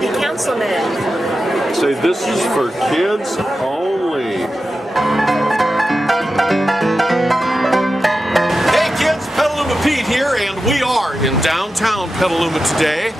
city councilman. Say this is for kids only. Hey kids, Petaluma Pete here, and we are in downtown Petaluma today.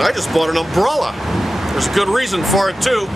I just bought an umbrella. There's a good reason for it too.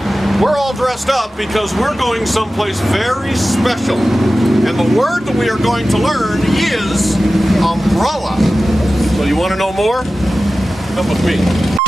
We're all dressed up because we're going someplace very special. And the word that we are going to learn is umbrella. So you want to know more? Come with me.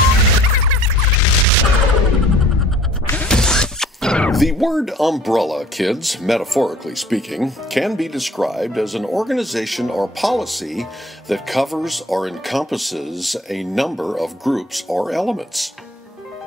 The word umbrella, kids, metaphorically speaking, can be described as an organization or policy that covers or encompasses a number of groups or elements.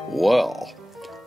Well,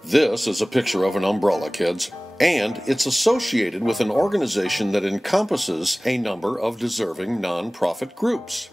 this is a picture of an umbrella, kids, and it's associated with an organization that encompasses a number of deserving nonprofit groups.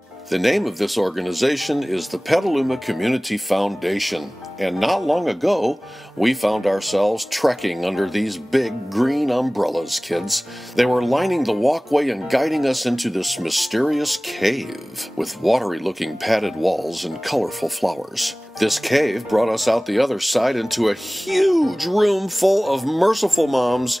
The name of this organization is the Petaluma Community Foundation, and not long ago, we found ourselves trekking under these big green umbrellas, kids. They were lining the walkway and guiding us into this mysterious cave with watery looking padded walls and colorful flowers. This cave brought us out the other side into a huge room full of merciful moms,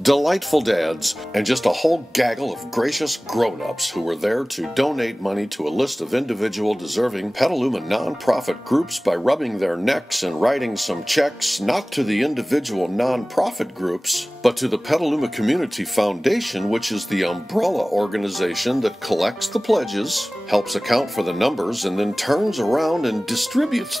delightful dads, and just a whole gaggle of gracious grown ups who were there to donate money to a list of individual deserving Petaluma nonprofit groups by rubbing their necks and writing some checks not to the individual nonprofit groups, but to the Petaluma Community Foundation, which is the umbrella organization that collects the pledges, helps account for the numbers, and then turns around and distributes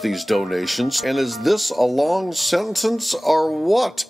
these donations. And is this a long sentence or what?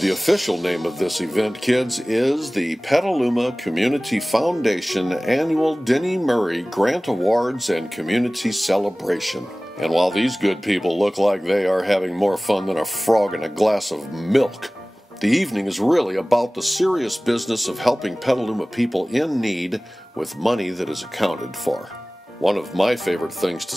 The official name of this event, kids, is the Petaluma Community Foundation Annual Denny Murray Grant Awards and Community Celebration. And while these good people look like they are having more fun than a frog in a glass of milk, the evening is really about the serious business of helping Petaluma people in need with money that is accounted for. One of my favorite things to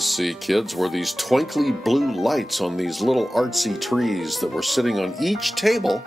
see, kids, were these twinkly blue lights on these little artsy trees that were sitting on each table,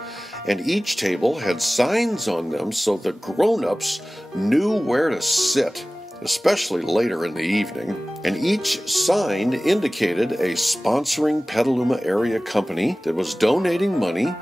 and each table had signs on them so the grown ups knew where to sit especially later in the evening, and each sign indicated a sponsoring Petaluma area company that was donating money,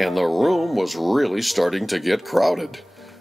and the room was really starting to get crowded.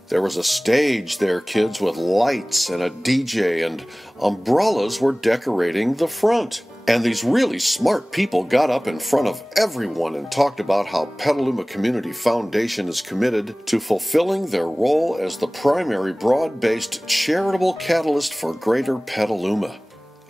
There was a stage there, kids, with lights and a DJ, and umbrellas were decorating the front. And these really smart people got up in front of everyone and talked about how Petaluma Community Foundation is committed to fulfilling their role as the primary broad based charitable catalyst for greater Petaluma.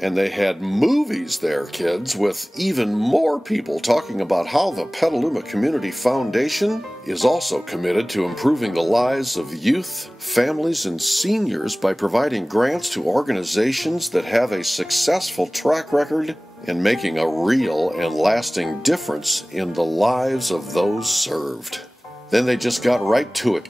And they had movies there, kids, with even more people talking about how the Petaluma Community Foundation is also committed to improving the lives of youth, families, and seniors by providing grants to organizations that have a successful track record in making a real and lasting difference in the lives of those served. Then they just got right to it,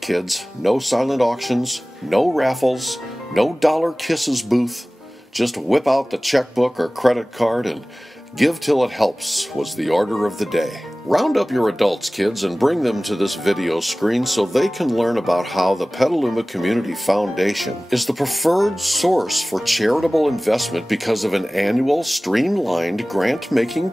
kids. No silent auctions, no raffles, no dollar kisses booth just whip out the checkbook or credit card and give till it helps, was the order of the day. Round up your adults, kids, and bring them to this video screen so they can learn about how the Petaluma Community Foundation is the preferred source for charitable investment because of an annual streamlined grant making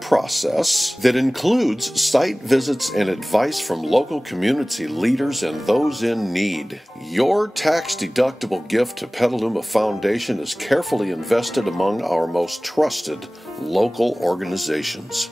process that includes site visits and advice from local community leaders and those in need. Your tax deductible gift to Petaluma Foundation is carefully invested among our most trusted local organizations.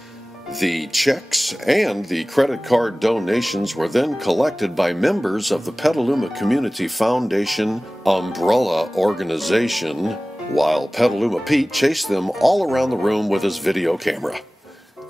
The checks and the credit card donations were then collected by members of the Petaluma Community Foundation umbrella organization, while Petaluma Pete chased them all around the room with his video camera.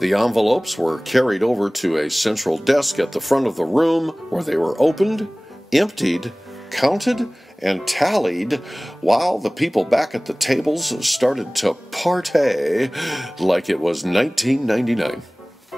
The envelopes were carried over to a central desk at the front of the room where they were opened, emptied, counted, and tallied while the people back at the tables started to partay like it was 1999.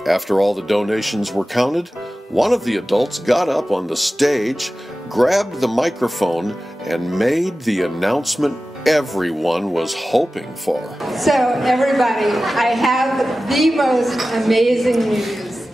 After all the donations were counted, one of the adults got up on the stage, grabbed the microphone, and made the announcement everyone was hoping for. So, everybody, I have the most amazing news.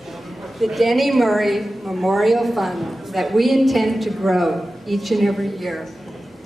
The Denny Murray Memorial Fund that we intend to grow each and every year,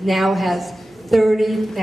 now has $30,000.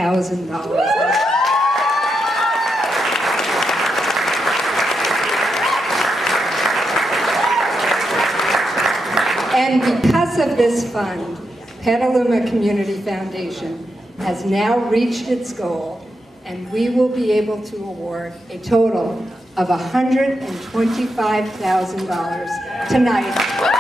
And because of this fund, Petaluma Community Foundation has now reached its goal and we will be able to award a total of $125,000 tonight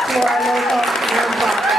to our local nonprofit.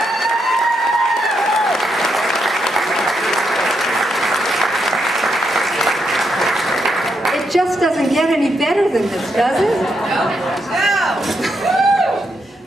It just doesn't get any better than this, does it? No.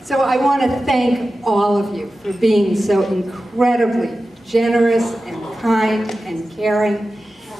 So I want to thank all of you for being so incredibly generous and kind and caring.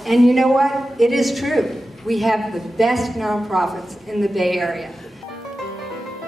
And you know what? It is true. We have the best nonprofits in the Bay Area.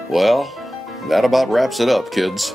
Well, that about wraps it up, kids.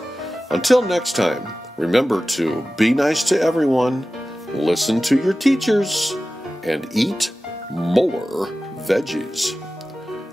Until next time, remember to be nice to everyone, listen to your teachers, and eat more veggies.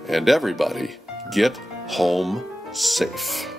And everybody, get home safe.